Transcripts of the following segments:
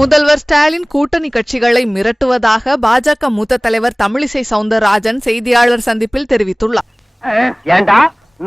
முதல்வர் ஸ்டாலின் கூட்டணி கட்சிகளை மிரட்டுவதாக பாஜக மூத்த தலைவர் தமிழிசை சவுந்தரராஜன் செய்தியாளர் சந்திப்பில் தெரிவித்துள்ளார். ஏண்டா?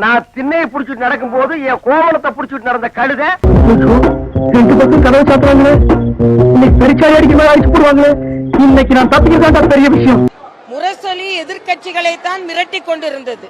நான் திண்ணையை புடிச்சிட்டு நடக்கும் போது என் கோவணத்தை புடிச்சிட்டு நடந்த கழுத ரெண்டு பக்கம் கதவை சாத்துறாங்களே. இன்னைக்கு பெருச்சாடி அடிக்க மேல அடிச்சு போடுவாங்களே. இன்னைக்கு நான் தப்பிக்கிறதா பெரிய விஷயம். முரசொலி எதிர்க்கட்சிகளை தான் மிரட்டி கொண்டிருந்தது.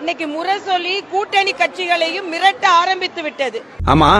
இன்னைக்கு முரசொலி கூட்டணி கட்சிகளையும் மிரட்ட ஆரம்பித்து விட்டது. ஆமா.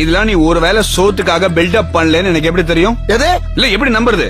இதெல்லாம் நீ ஒருவேளை சோத்துக்காக பில்டப் பண்ணலன்னு எனக்கு எப்படி தெரியும்? எது? இல்ல எப்படி நம்புறது?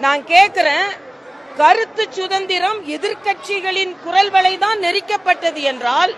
நான் கேக்குறேன் கருத்து சுதந்திரம் எதிர்க்கட்சிகளின் குரல் வலை தான் நெரிக்கப்பட்டது என்றால்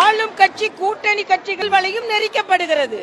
ஆளும் கட்சி கூட்டணி கட்சிகள் வலையும் நெரிக்கப்படுகிறது.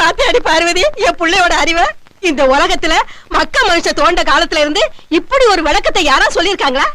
பாத்தாடி பார்வதி என் புள்ளையோட அறிவை. இந்த உலகத்துல மக்க மனுஷ தோண்ட காலத்துல இருந்து இப்படி ஒரு விளக்கத்தை யாரா சொல்லிருக்காங்களா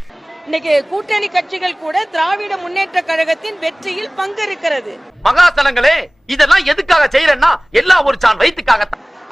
இன்னைக்கு கூட்டணி கட்சிகள் கூட திராவிட முன்னேற்ற கழகத்தின் வெற்றியில் பங்கு இருக்கிறது மகாசனங்களே இதெல்லாம் எதுக்காக செய்யறேன்னா எல்லாம் ஒரு சான் வயிற்றுக்காக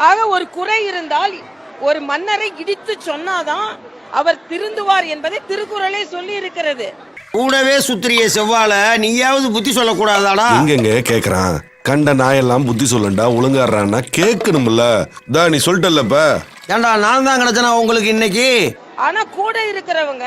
ஆக ஒரு குறை இருந்தால் ஒரு மன்னரை இடித்து சொன்னாதான் அவர் திருந்துவார் என்பதை திருக்குறளே சொல்லி இருக்கிறது கூடவே சுத்திரிய செவ்வால நீயாவது புத்தி சொல்லக்கூடாதாடா? எங்கெங்க கேக்குறான். கண்ட நாயெல்லாம் புத்தி சொல்லண்டா ஒழுங்காடுறான்னா கேட்கணும்ல தா நீ சொல்லிட்டல்லப்ப. ஏண்டா நான் தான் கிடைச்சனா உங்களுக்கு இன்னைக்கு? ஆனா கூட இருக்கிறவங்க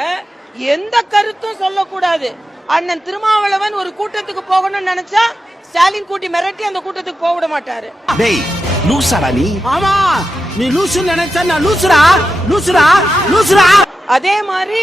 எந்த கருத்தும் சொல்லக்கூடாது. அண்ணன் திருமாவளவன் ஒரு கூட்டத்துக்கு போகணும்னு நினைச்சா ஸ்டாலின் கூட்டி மிரட்டி அந்த கூட்டத்துக்கு போக விட மாட்டாரு. டேய் லூசாடா நீ? ஆமா நீ லூசு நினைச்சா நான் லூசுடா லூசுடா லூசுடா. அதே மாதிரி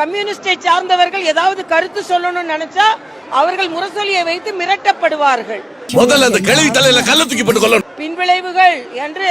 கம்யூனிஸ்டை சார்ந்தவர்கள் ஏதாவது கருத்து சொல்லணும்னு நினைச்சா அவர்கள் முரசொலியை வைத்து மிரட்டப்படுவார்கள். முதல்ல அந்த கழுவி தலையில கல்ல தூக்கி போட்டு கொள்ளணும் பின்விளைவுகள் என்று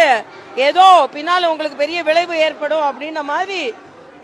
ஏதோ பின்னால உங்களுக்கு பெரிய விளைவு ஏற்படும் அப்படின்ன மாதிரி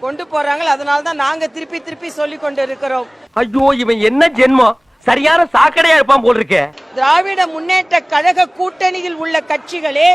கொண்டு போறாங்க. அதனால தான் நாங்க திருப்பி திருப்பி சொல்லி கொண்டு இருக்கிறோம் ஐயோ இவன் என்ன ஜென்மம்? சரியான சாக்கடையா இருப்பான் போல் இருக்கே திராவிட முன்னேற்ற கழக கூட்டணியில் உள்ள கட்சிகளே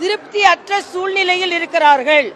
திருப்தி அற்ற சூழ்நிலையில் இருக்கிறார்கள்.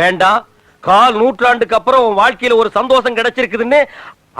வேண்டாம் கால் நூற்றாண்டுக்கு அப்புறம் உன் வாழ்க்கையில ஒரு சந்தோஷம் கிடைச்சிருக்குதுன்னு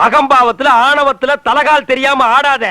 அகம்பாவத்துல ஆணவத்துல தலகால் தெரியாம ஆடாத.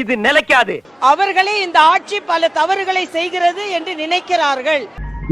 இது நிலைக்காது. அவர்களே இந்த ஆட்சி பல தவறுகளை செய்கிறது என்று நினைக்கிறார்கள்.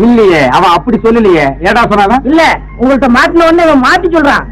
இல்லையே அவன் அப்படி சொல்லலையே. ஏடா சொன்னாங்க இல்ல உங்கள்ட்ட மாட்டின உடனே அவன் மாத்தி சொல்றான்.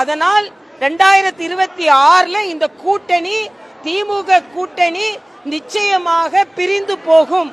அதனால் ரெண்டாயிரத்தி இருபத்தி ஆறுல இந்த கூட்டணி திமுக கூட்டணி நிச்சயமாக பிரிந்து போகும்.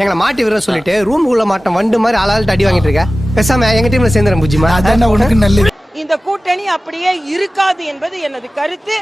எங்களை மாட்டி விட சொல்லிட்டு ரூம் உள்ள மாட்டம் வண்டு மாதிரி ஆளாள் அடி வாங்கிட்டு இருக்க. பேசாம எங்க டீம்ல சேர்ந்துறேன் புஜிமா அதான் உனக்கு நல்லது. இந்த கூட்டணி அப்படியே இருக்காது என்பது எனது கருத்து.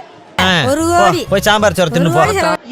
ஒரு கோடி. போய் சாம்பார் சோறு தின்னு போ.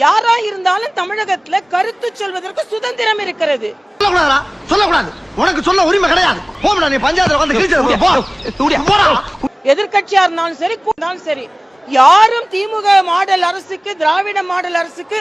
யாரா இருந்தாலும் தமிழகத்துல கருத்து சொல்வதற்கு சுதந்திரம் இருக்கிறது. சொல்லக்கூடாதா சொல்லக்கூடாது. உனக்கு சொல்ல உரிமை கிடையாது. போம்டா நீ பஞ்சாயத்துல வந்து கிழிச்சது போ. போடா. எதிர்க்கட்சியா இருந்தாலும் சரி இருந்தாலும் சரி யாரும் திமுக மாடல் அரசுக்கு திராவிட மாடல் அரசுக்கு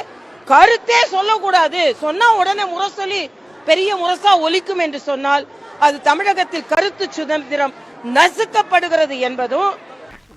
கருத்தே சொல்லக்கூடாது. சொன்னா உடனே முரசொலி பெரிய முரசா ஒலிக்கும் என்று சொன்னால் அது தமிழகத்தில் கருத்து சுதந்திரம் நசுக்கப்படுகிறது என்பதும்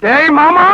டேய் மாமா!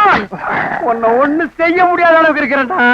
உன்னை ஒண்ணு செய்ய முடியாத அளவுக்கு இருக்கிறேன்டா.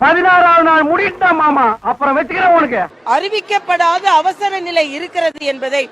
பதினாறாவது நாள் முடிட்டா மாமா. அப்புறம் வச்சுக்கிறேன் உனக்கு. அறிவிக்கப்படாத அவசர நிலை இருக்கிறது என்பதை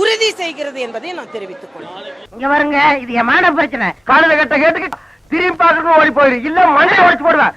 உறுதி செய்கிறது என்பதை நான் தெரிவித்துக் கொள்கிறேன். இங்க வருங்க இது என் மான பிரச்சனை. காலையில கட்ட கேட்டுக்கு திரும்பி பார்க்கணும் ஓடி போயிரு. இல்ல மண்டையை உடைச்சு போடுவேன்.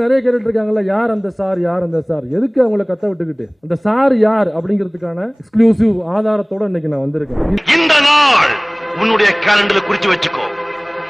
நிறைய கேட்டுட்டு இருக்காங்கல்ல யார் அந்த சார் யார் அந்த சார்? எதுக்கு அவங்கள கத்த விட்டுக்கிட்டு? அந்த சார் யார் அப்படிங்கிறதுக்கான எக்ஸ்க்ளூசிவ் ஆதாரத்தோட இன்னைக்கு நான் வந்திருக்கேன். இந்த நாள் உன்னுடைய கேலண்டர்ல குறிச்சு வச்சுக்கோ.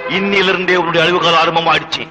இன்னிலிருந்தே உன்னுடைய அழிவு காலம் ஆரம்பமாயிடுச்சு.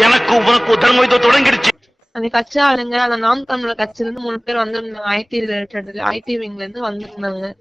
எனக்கு உனக்கு தர்ம யுத்தம் தொடங்கிடுச்சு. அந்த கட்சி ஆளுங்க அந்த நாம் தமிழர் கட்சியில இருந்து மூணு பேர் வந்திருந்தாங்க. ஐடி ரிலேட்டட் ஐடி விங்ல இருந்து வந்திருந்தாங்க.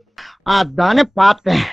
அதானே பார்த்தேன்.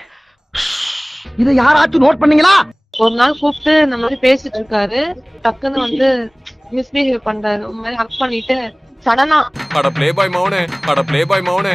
இதை யாராச்சும் நோட் பண்ணீங்களா? ஒரு நாள் கூப்பிட்டு இந்த மாதிரி பேசிட்டு இருக்காரு. டக்குன்னு வந்து மிஸ்பிஹேவ் பண்றாரு. இந்த மாதிரி ஹக் பண்ணிட்டு சடனா. அட ப்ளே பாய் மௌனே அட ப்ளே பாய் மௌனே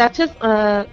டச்சஸ்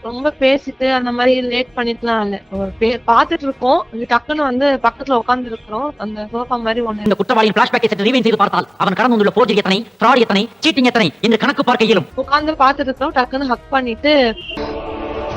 ரொம்ப பேசிட்டு அந்த மாதிரி லேட் பண்ணிட்டுலாம் இல்ல. பாத்துட்டு இருக்கோம் டக்குன்னு வந்து பக்கத்துல உட்கார்ந்து இருக்கிறோம் அந்த சோஃபா மாதிரி ஒண்ணு. இந்த குற்றவாளியின் பிளாஷ்பேக்கை சற்று ரீவைன் செய்து பார்த்தால் அவன் கடந்து வந்துள்ள போர்ஜரி எத்தனை ஃப்ராட் எத்தனை சீட்டிங் எத்தனை என்று கணக்கு பார்க்க இயலும் உட்கார்ந்து பாத்துட்டு இருக்கோம் டக்குன்னு ஹக் பண்ணிட்டு.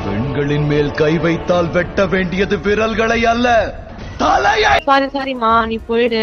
பெண்களின் மேல் கை வைத்தால் வெட்ட வேண்டியது விரல்களை அல்ல. சாரி சாரிம்மா நீ போயிடு.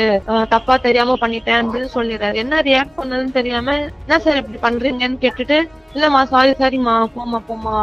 தப்பா தெரியாம பண்ணிட்டேன் அப்படின்னு சொல்லிடுறாரு என்ன ரியாக்ட் பண்ணதுன்னு தெரியாம என்ன சார் இப்படி பண்றீங்கன்னு கேட்டுட்டு இல்லம்மா சாரி சாரிம்மா போமா போமா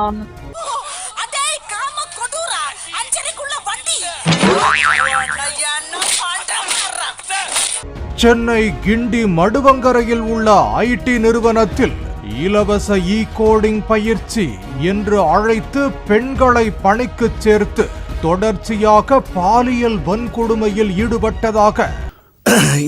சென்னை கிண்டி மடுவங்கரையில் உள்ள ஐடி நிறுவனத்தில் இலவச இ கோடிங் பயிற்சி என்று அழைத்து பெண்களை பணிக்குச் சேர்த்து தொடர்ச்சியாக பாலியல் வன்கொடுமையில் ஈடுபட்டதாக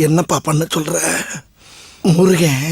என்னப்பா பண்ண சொல்ற? முருகன்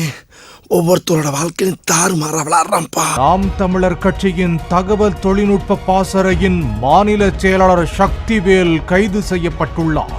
ஒவ்வொருத்தரோட வாழ்க்கையும் தாறுமாறா விளாடுறான்ப்பா. நாம் தமிழர் கட்சியின் தகவல் தொழில்நுட்ப பாசறையின் மாநில செயலாளர் சக்திவேல் கைது செய்யப்பட்டுள்ளார்.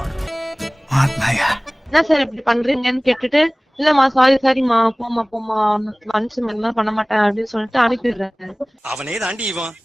என்ன சார் இப்படி பண்றீங்கன்னு கேட்டுட்டு இல்லம்மா சாரி சாரிம்மா போம்மா போம்மா மனுஷன் மாதிரிலாம் பண்ண மாட்டேன் அப்படின்னு சொல்லிட்டு அனுப்பிடுறேன். அவனே தாண்டி இவன்.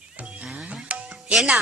என்ன?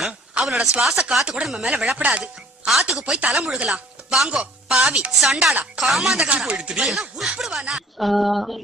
அவனோட சுவாச காத்து கூட நம்ம மேல விழப்படாது. ஆத்துக்கு போய் தலை முழுகலாம். வாங்கோ பாவி சண்டாளா காமாந்தகாரா.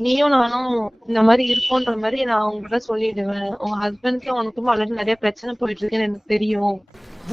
நீயும் நானும் இந்த மாதிரி இருப்போன்ற மாதிரி நான் உங்ககிட்ட சொல்லிடுவேன். உங்க ஹஸ்பண்ட்க்கு உனக்கும் ஆல்ரெடி நிறைய பிரச்சனை போயிட்டு இருக்குன்னு எனக்கு தெரியும்.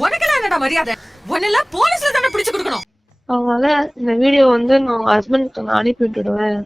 உனக்கெல்லாம் என்னடா மரியாதை? உன்னெல்லாம் போலீஸ்ல தானே பிடிச்சு கொடுக்கணும். அதனால இந்த வீடியோ வந்து நான் ஹஸ்பண்ட்க்கு நான் அனுப்பி விட்டுடுவேன்.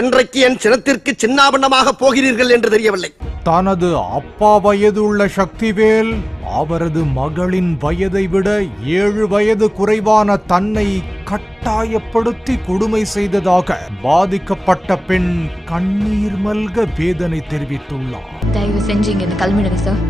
என்றைக்கு என் சினத்திற்கு சின்னாபண்ணமாக போகிறீர்கள் என்று தெரியவில்லை. தனது அப்பா வயது உள்ள சக்திவேல் அவரது மகளின் வயதை விட ஏழு வயது குறைவான தன்னை கட்டாயப்படுத்தி கொடுமை செய்ததாக பாதிக்கப்பட்ட பெண் கண்ணீர் மல்க வேதனை தெரிவித்துள்ளார். தயவு செஞ்சு இங்க இருந்து சார்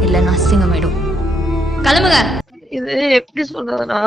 இல்ல நான் அசிங்கமாயிடும். கிளம்புங்க! இது எப்படி சொல்றதுன்னா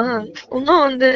இன்னும் வந்து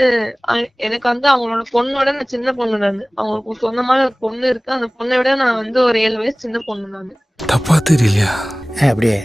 எனக்கு வந்து அவங்களோட பொண்ணோட நான் சின்ன பொண்ணு நான். அவங்களுக்கு சொந்தமான ஒரு பொண்ணு இருக்கு. அந்த பொண்ணை விட நான் வந்து ஒரு ஏழு வயசு சின்ன பொண்ணு நான். தப்பா தெரியலையா? அப்படியே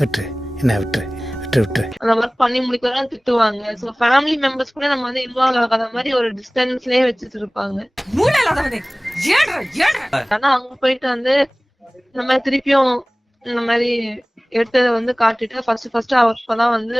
விட்டுரு என்ன விட்டுரு விட்டுரு விட்டுரு அந்த மாதிரி பண்ணி முடிக்கலாம் திட்டுவாங்க. ஸோ ஃபேமிலி மெம்பர்ஸ் கூட நம்ம வந்து இன்வால்வ் ஆகாத மாதிரி ஒரு டிஸ்டன்ஸ்லயே வச்சுட்டு இருப்பாங்க. ஆனா அங்க போயிட்டு வந்து மாதிரி திருப்பியும் இந்த மாதிரி எடுத்ததை வந்து காட்டிட்டு ஃபர்ஸ்ட் ஃபர்ஸ்ட் அவர் இப்பதான் வந்து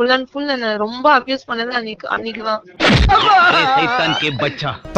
ஃபுல் அண்ட் ஃபுல் என்ன ரொம்ப அபியூஸ் பண்ணது அன்னைக்கு அன்னைக்குதான்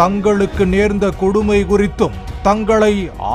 தங்களுக்கு நேர்ந்த கொடுமை குறித்தும் தங்களை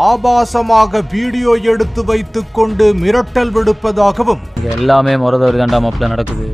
ஆபாசமாக வீடியோ எடுத்து வைத்துக் கொண்டு மிரட்டல் விடுப்பதாகவும் எல்லாமே முறதவர் தாண்டா மாப்பிள்ள நடக்குது.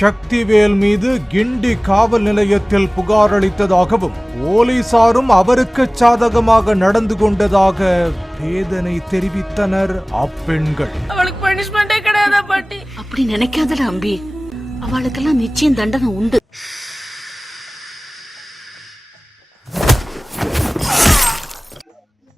சக்திவேல் மீது கிண்டி காவல் நிலையத்தில் புகார் அளித்ததாகவும் போலீசாரும் அவருக்கு சாதகமாக நடந்து கொண்டதாக வேதனை தெரிவித்தனர் அப்பெண்கள். அவளுக்கு பனிஷ்மெண்டே கிடையாதா பாட்டி? அப்படி நினைக்காதடா அம்பி. அவளுக்கெல்லாம் நிச்சயம் தண்டனை உண்டு.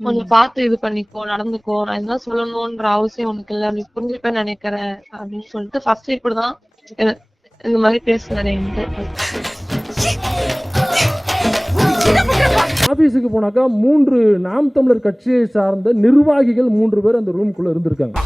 கொஞ்சம் பார்த்து இது பண்ணிக்கோ நடந்துக்கோ நான் இதெல்லாம் சொல்லணும்ன்ற அவசியம் உனக்கு இல்ல. அப்படி புரிஞ்சுப்பேன் நினைக்கிறேன் அப்படின்னு சொல்லிட்டு ஃபர்ஸ்ட் இப்படிதான் இந்த மாதிரி என்கிட்ட. ஆபீஸுக்கு போனாக்கா மூன்று நாம் தமிழர் கட்சியை சார்ந்த நிர்வாகிகள் மூன்று பேர் அந்த ரூம்குள்ள இருந்திருக்காங்க.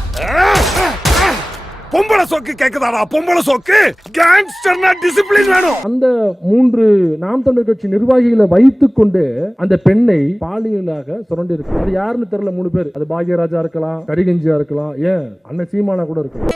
பொம்பளை சோக்கு கேக்குதாடா? பொம்பளை சோக்கு? கேங்ஸ்டர்னா டிசிப்ளின் வேணும். அந்த மூன்று நாம் தமிழர் கட்சி நிர்வாகிகளை வைத்துக் கொண்டு அந்த பெண்ணை பாலியலாக சுரண்டி இருக்கு அது யாருன்னு தெரியல மூணு பேர். அது பாக்யராஜா இருக்கலாம் கரிகஞ்சியா இருக்கலாம் ஏன்? அண்ணன் சீமானா கூட இருக்கலாம்.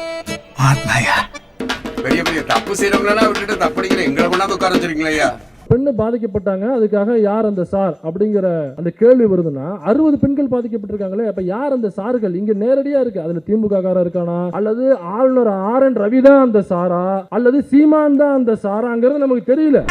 பெரிய பெரிய தப்பு செய்யறவங்களா விட்டுட்டு தப்படிக்கிற எங்களை கொண்டாந்து உட்கார வச்சிருக்கீங்களா பெண்ணு பாதிக்கப்பட்டாங்க அதுக்காக யார் அந்த சார் அப்படிங்கிற அந்த கேள்வி வருதுன்னா அறுபது பெண்கள் பாதிக்கப்பட்டிருக்காங்களே அப்ப யார் அந்த சார்கள்? இங்க நேரடியா இருக்கு. அதுல திமுக காரா இருக்கானா? அல்லது ஆளுநர் ஆர் என் ரவி தான் அந்த சாரா? அல்லது சீமான் தான் அந்த சாராங்கிறது நமக்கு தெரியல.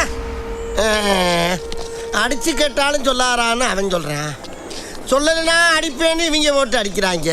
அடிச்சு கேட்டாலும் சொல்லாரான்னு அவன் சொல்றான். சொல்லலைன்னா அடிப்பேன்னு இவங்க போட்டு அடிக்கிறாங்க.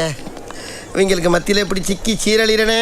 இவங்களுக்கு மத்தியில இப்படி சிக்கி சீரழிறனே?